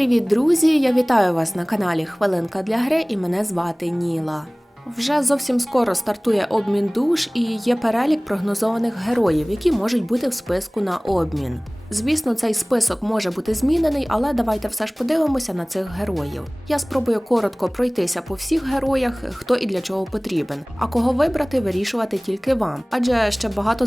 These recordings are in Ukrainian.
Привіт, друзі! Я вітаю вас на каналі Хвилинка для гри і мене звати Ніла. Вже зовсім скоро стартує обмін душ і є перелік прогнозованих героїв, які можуть бути в списку на обмін. Звісно, цей список може бути змінений, але давайте все ж подивимося на цих героїв. Я спробую коротко пройтися по всіх героях, хто і для чого потрібен. А кого вибрати, вирішувати тільки вам, адже ще багато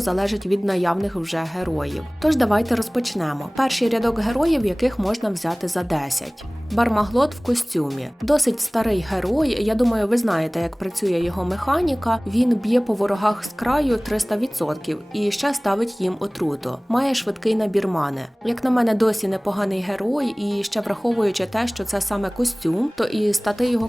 залежить від наявних вже героїв. Тож давайте розпочнемо. Перший рядок героїв, яких можна взяти за 10. Бармаглот в костюмі. Досить старий герой. Я думаю, ви знаєте, як працює його механіка. Він б'є по ворогах з краю 300% і ще ставить їм отруту. Має швидкий набір мани. Як на мене, досі непоганий герой, і ще враховуючи те, що це саме костюм, то і стати його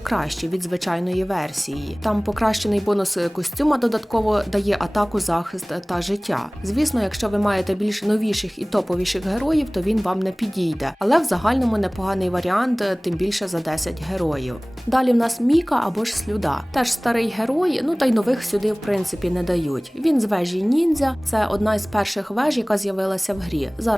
краще від звичайної версії. Там покращений бонус костюма додатково дає атаку, захист та життя. Звісно, якщо ви маєте більш новіших і топовіших героїв, то він вам не підійде. Але в загальному непоганий варіант, тим більше за 10 героїв. Далі в нас Міка або ж Слюда. Теж старий герой, ну та й нових сюди в принципі не дають. Він з вежі ніндзя, це одна із перших веж, яка з'явилася в грі. Зараз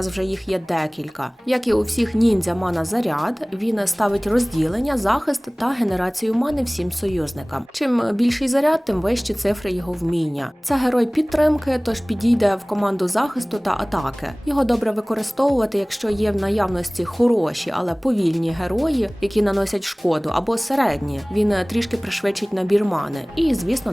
вже їх є декілька. Як і у всіх ніндзя мана заряд, він ставить розділення, захист та генерацію мани всім союзникам. Чим більший заряд, тим вищі цифри його вміння. Це герой підтримки, тож підійде в команду захисту та атаки. Його добре використовувати, якщо є в наявності хороші, але повільні герої, які наносять шкоду, або середні. Він трішки пришвидшить набір мани і, звісно,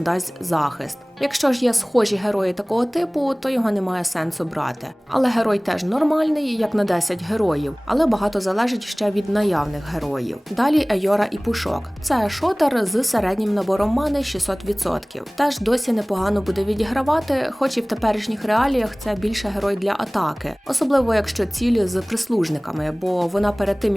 дасть захист. Якщо ж є схожі герої такого типу, то його немає сенсу брати. Але герой теж нормальний, як на 10 героїв, але багато залежить ще від наявних героїв. Далі Ейора і Пушок. Це шотер з середнім набором мани 600%. Теж досі непогано буде відігравати, хоч і в теперішніх реаліях це більше герой для атаки, особливо якщо цілі з прислужниками, бо вона перед тим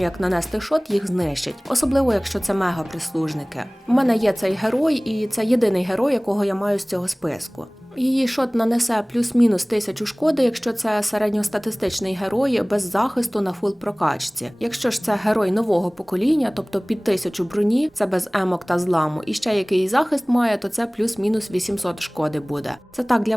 як нанести шот їх знищить, особливо якщо це мега-прислужники. У мене є цей герой, і це єдиний герой, якого я маю з цього списку. Її шот нанесе плюс-мінус тисячу шкоди, якщо це середньостатистичний герой без захисту на фул прокачці. Якщо ж це герой нового покоління, тобто під тисячу броні, це без емок та зламу, і ще який захист має, то це плюс-мінус 800 шкоди буде. Це так для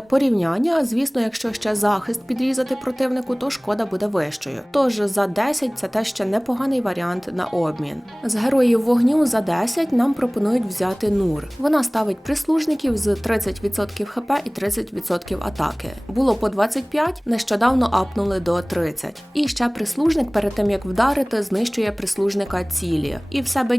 порівняння. Звісно, якщо ще захист підрізати противнику, то шкода буде вищою. Тож за 10 це теж ще непоганий варіант на обмін. З героїв вогню за 10 нам пропонують взяти Нур. Вона ставить прислужників з 30% хп і 30% атаки. Було по 25, нещодавно апнули до 30. І ще прислужник перед тим як вдарити, знищує прислужника цілі. І в себе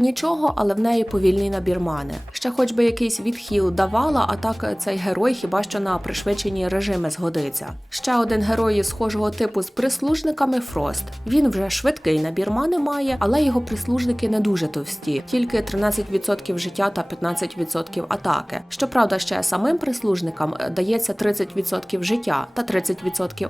нічого, але в неї повільний набір мани. Ще хоч би якийсь відхіл давала, а так цей герой хіба що на пришвидшені режими згодиться. Ще один герой схожого типу з прислужниками Фрост. Він вже швидкий набір мани має, але його прислужники не дуже товсті, тільки 13% життя та 15% атаки. Щоправда, ще самим прислужникам дається 30% життя та 30%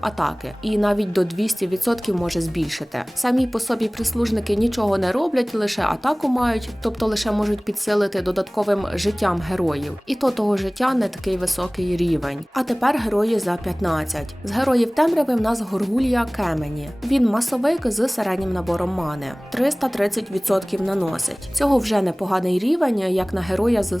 атаки, і навіть до 200% може збільшити. Самі по собі прислужники нічого не роблять, лише атаку мають, тобто лише можуть підсилити додатковим життям героїв. І то того життя не такий високий рівень. А тепер герої за 15. З героїв темряви в нас Горгулія Кемені. Він масовик з середнім набором мани. 330% наносить. Цього вже непоганий рівень, як на героя з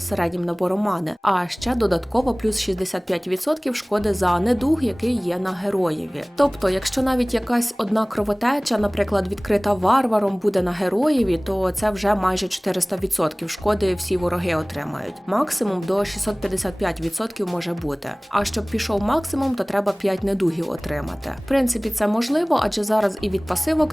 середнім набором мани, а ще додатково плюс 65% шкоди за недуг, який є на героєві. Тобто, якщо навіть якась одна кровотеча, наприклад, відкрита варваром, буде на героєві, то це вже майже 400% шкоди всі вороги отримають. Максимум до 655% може бути. А щоб пішов максимум, то треба 5 недугів отримати. В принципі, це можливо, адже зараз і від пасивок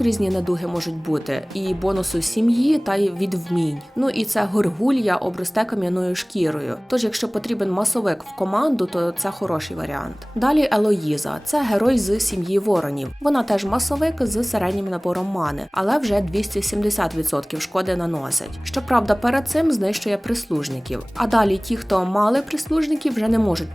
різні недуги можуть бути, і бонусу сім'ї, та й від вмінь. Ну і це горгулья обросте кам'яною шкірою. Тож, якщо потрібен масовик в команду, то це хороший варіант. Далі Елоїза це герой з сім'ї воронів. Вона теж масовик з середнім набором мани, але вже 270% шкоди наносить. Щоправда, перед цим знищує прислужників. А далі ті, хто мали прислужників, вже не можуть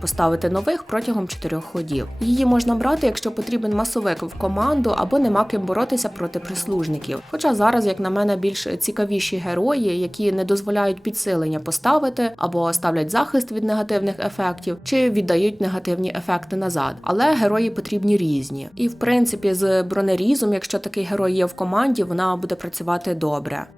поставити нових протягом 4 ходів. Її можна брати, якщо потрібен масовик в команду або нема ким боротися проти прислужників. Хоча зараз, як на мене, більш цікавіші герої, які не дозволяють підсилення поставити або ставлять захист від негативних ефектів, чи віддають негативні ефекти назад. Але герої потрібні різні. І в принципі, з бронерізом, якщо такий герой є в команді, вона буде працювати добре.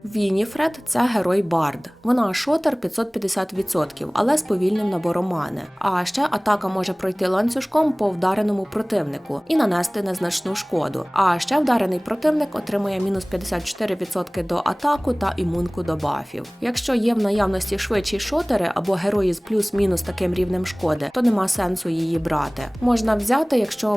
Вініфред це герой Бард. Вона шотер 550%, але з повільним набором мани. А ще атака може пройти ланцюжком по вдареному противнику і нанести незначну шкоду. А ще вдарений противник отримує мінус 54% до атаку та імунку до бафів. Якщо є в наявності швидші шотери або герої з плюс-мінус таким рівнем шкоди, то нема сенсу її брати. Можна взяти, якщо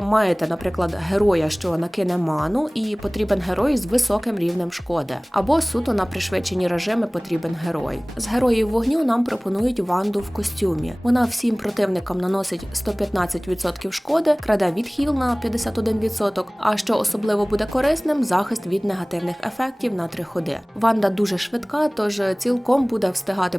маєте, наприклад, героя, що накине ману, і потрібен герой з високим рівнем шкоди, або суто на пришвидшені режими потрібен герой. З героїв вогню нам пропонують Ванду в костюмі. Вона всім противникам наносить 115% шкоди, краде відхіл на 51%, а що особливо буде корисним захист від негативних ефектів на три ходи. Ванда дуже швидка, тож цілком буде встигати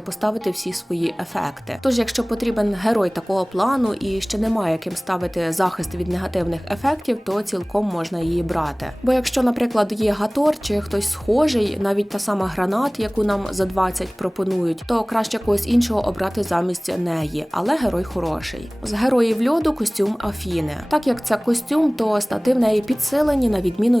поставити всі свої ефекти. Тож, якщо потрібен герой такого плану і ще немає ким ставити захист від негативних ефектів, то цілком можна її брати. Бо якщо, наприклад, є Гатор чи хтось схожий, навіть та сама гранат, яку нам за 20 пропонують, то краще когось іншого обрати замість неї, але герой хороший. З героїв льоду костюм Афіни. Так як це костюм, то стати в неї підсилені на відміну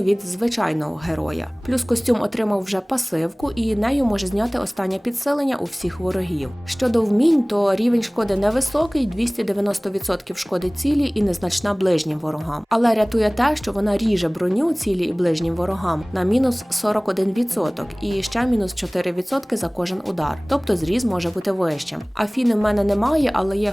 від звичайного героя. Плюс костюм отримав вже пасивку, і нею може зняти останнє підсилення у всіх ворогів. Щодо вмінь, то рівень шкоди невисокий, 290% шкоди цілі і незначна ближнім ворогам. Але рятує те, що вона ріже броню цілі і ближнім ворогам на мінус 41% і ще мінус 4% за кожен удар. Тобто зріз може бути вищим. Афіни в мене немає, але є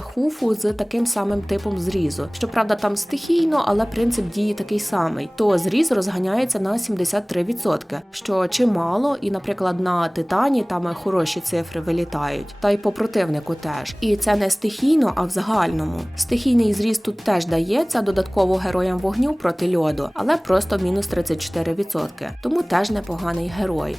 хуфу з таким самим типом зрізу. Щоправда, там стихійно, але принцип дії такий самий. То зріз розганяється на 73%, що чимало, і, наприклад, на титані там хороші цифри вилітають, та й по противнику теж. І це не стихійно, а в загальному. Стихійний зріз тут теж дається додатково героям вогню проти льоду, але просто мінус 34%. Тому теж непоганий герой.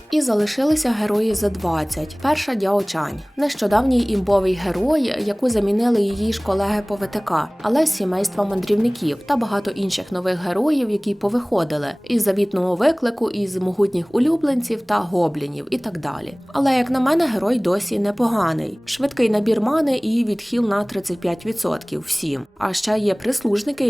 І залишилися герої за 20. Перша Дяочань, нещодавній імбовий герой, яку замінили її ж колеги по ВТК, але сімейства мандрівників та багато інших нових героїв, які повиходили із завітного виклику, із могутніх улюбленців та гоблінів і так далі. Але як на мене, герой досі непоганий. Швидкий набір мани і відхил на 35% всім. А ще є прислужники,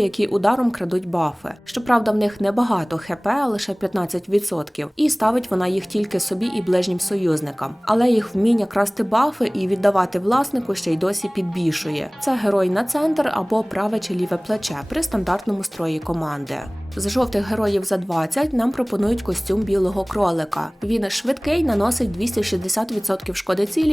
які ударом крадуть бафи. Щоправда, в них небагато хп, лише 15%, і ставить вона їх тільки собі і ближнім союзникам. Але їх вміння красти бафи і віддавати власнику ще й досі підбільшує. Це герой на центр або праве чи ліве плече при стандартному строї команди. З жовтих героїв за 20 нам пропонують костюм білого кролика. Він швидкий, наносить 260% шкоди цілі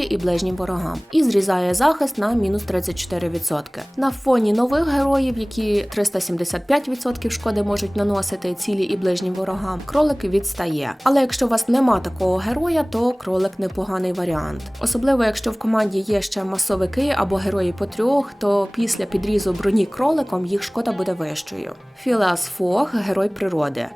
і ближнім ворогам і зрізає захист на мінус 34%. На фоні нових героїв, які 375% шкоди можуть наносити цілі і ближнім ворогам, кролик відстає. Але якщо у вас нема такого героя, то кролик непоганий варіант. Особливо, якщо в команді є ще масовики або герої по трьох, то після підрізу броні кроликом їх шкода буде вищою. Філеас Фог герой природи.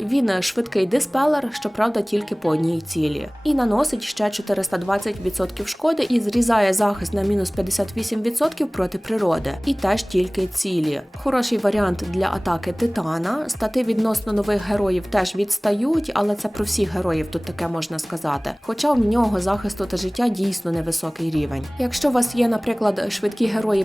Він швидкий диспелер, щоправда, тільки по одній цілі, і наносить ще 420% шкоди і зрізає захист на мінус 58% проти природи, і теж тільки цілі. Хороший варіант для атаки титана. Стати відносно нових героїв теж відстають, але це про всіх героїв тут таке можна сказати. Хоча в нього захисту та життя дійсно невисокий рівень. Якщо у вас є, наприклад, швидкі герої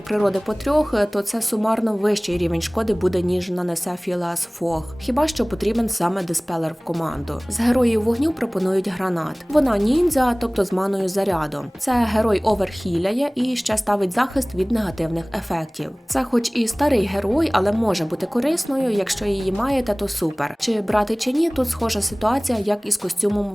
природи по трьох, то це сумарно вищий рівень шкоди буде ніж нанесе Філеас Фог. Хіба що потрібен саме диспелер в команду. З героїв вогню пропонують гранат. Вона ніндзя, тобто з маною зарядом. Це герой оверхіляє і ще ставить захист від негативних ефектів. Це, хоч і старий герой, але може бути корисною, якщо її маєте, то супер. Чи брати чи ні, тут схожа ситуація, як і з костюмом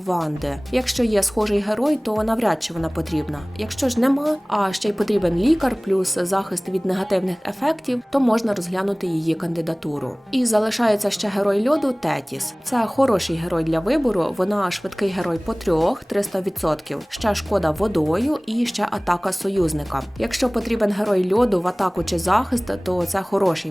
Ванди. Якщо є схожий герой, то навряд чи вона потрібна. Якщо ж нема, а ще й потрібен лікар плюс захист від негативних ефектів, то можна розглянути її кандидатуру. І залишається ще герой льоду Тетіс. Це хороший герой для вибору. Вона швидкий герой по трьох 300%. Ще шкода водою і ще атака союзника. Якщо потрібен герой льоду в атаку чи захист, то це хороший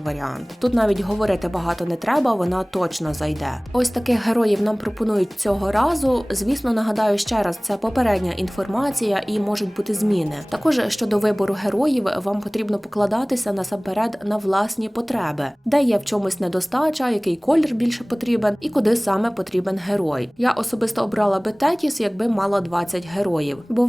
варіант. Тут навіть говорити багато не треба, вона точно зайде. Ось таких героїв нам пропонують цього разу. Звісно, нагадаю ще раз, це попередня інформація і можуть бути зміни. Також щодо вибору героїв, вам потрібно покладатися насамперед на власні потреби, де є в чомусь недостача, який колір більше потрібен, і куди саме потрібен герой. Я особисто обрала би Тетіс, якби мала 20 героїв. Бо в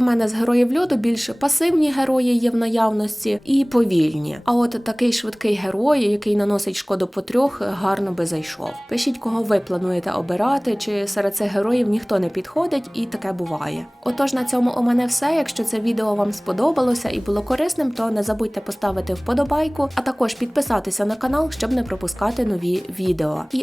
мене з героїв льоду більше пасивні герої є в наявності і повільні. А от такий швидкий герой, який наносить шкоду по трьох, гарно би зайшов. Пишіть, кого ви плануєте обирати, чи серед цих героїв ніхто не підходить, і таке буває. Отож, на цьому у мене все. Якщо це відео вам сподобалося і було корисним, то не забудьте поставити вподобайку, а також підписатися на канал, щоб не пропускати нові відео. І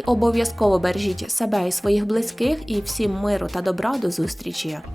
обов'язково бережіть себе і своїх близьких, і всім миру та добра до зустрічі.